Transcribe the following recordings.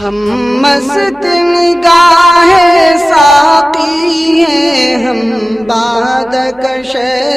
मस्त निगाहे साकी हैं, हम बाद कश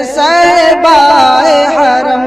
सहबाए हरम।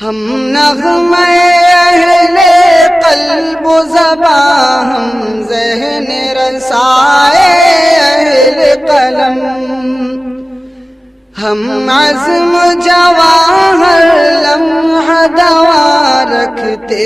हम नगमे अहले कल्ब जबा, हम जहन रसाए अहल कलम। हम आज़म जवाहर लम्हा दवा रखते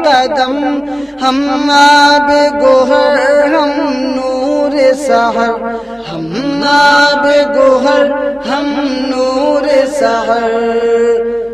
कदम, हम आब गोहर, हम नूर सहर। हम आब गोहर, हम नूर सहर।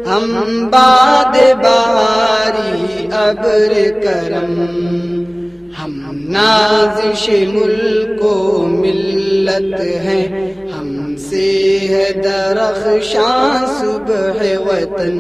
हम बाद बारी, अबर करम। हम नाजिश मुल्को मिल्लत हैं। हमसे है दरख्शां सुबह वतन।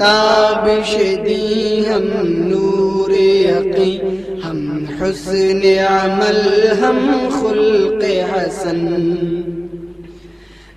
ताबिश दी हम नूर यकी हम हुस्न अमल हम खुल्क हसन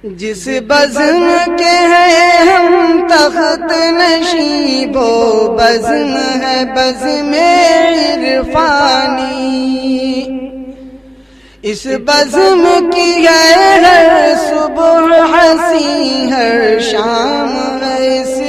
जिस बज़म के हैं, हम तख्त नशीबो बज़म है बज़म इरफानी इस बज़म की है हर सुबह हँसी, हर शाम है इसकी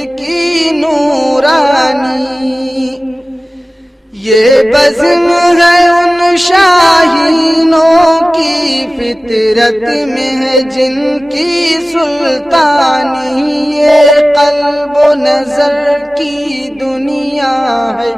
बज़म है उन शाहीनों की फितरत में है, जिनकी सुल्तानी ये कल्ब नज़र की दुनिया है।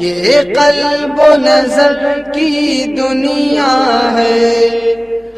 ये कल्ब नज़र की दुनिया है।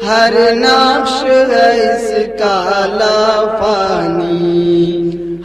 हर नाक्श है इसका लाफानी।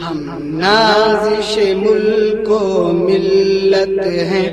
हम नाजिश मुल्को मिल्लत हैं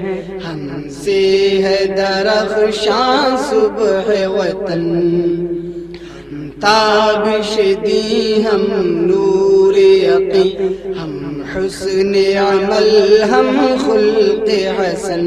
हमसे है दरख्शां सुबह वतन। ताबिश दी हम नूर यकी हम हुस्न अमल, हम खुल्क हसन।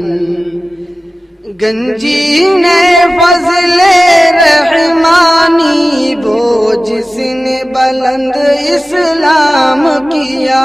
गंजी ने फजले रहमानी वो जिसने बुलंद इस्लाम किया।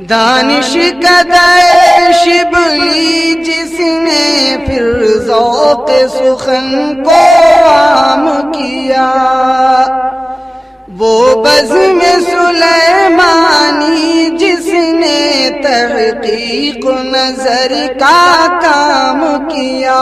दानिश कदर शिबली जिसने फिर जौक सुखन को आम किया। वो बज में सुलेमानी जिसने तहकीक नज़र का काम किया।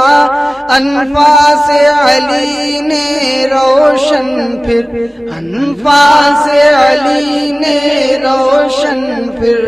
अनफास अली ने रोशन, फिर अनफास अली ने रोशन, फिर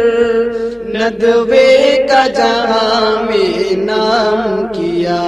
नदवे का जहाँ में नाम किया।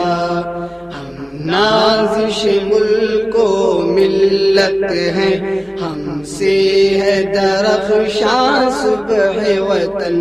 हम नाजिश मुल्को मिल्लत हैं, हमसे है दरख्शां सुबह वतन।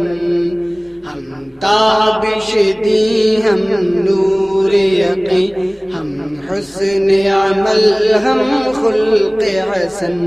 ताबिश दी हम नूर यकी हम हुस्न अमल हम खुल्क हसन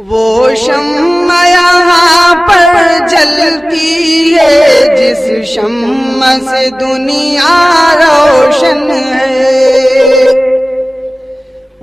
वो शम्मा यहाँ पर जलती है जिस शम्मा से दुनिया रोशन है।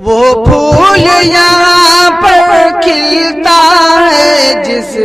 वो फूल यहाँ पर खिलता है जिस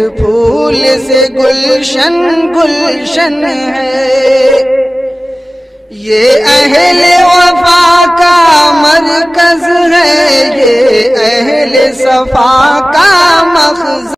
फूल से गुलशन गुलशन है। ये अहले वफा का मरकज है, ये अहले सफ़ा का मखज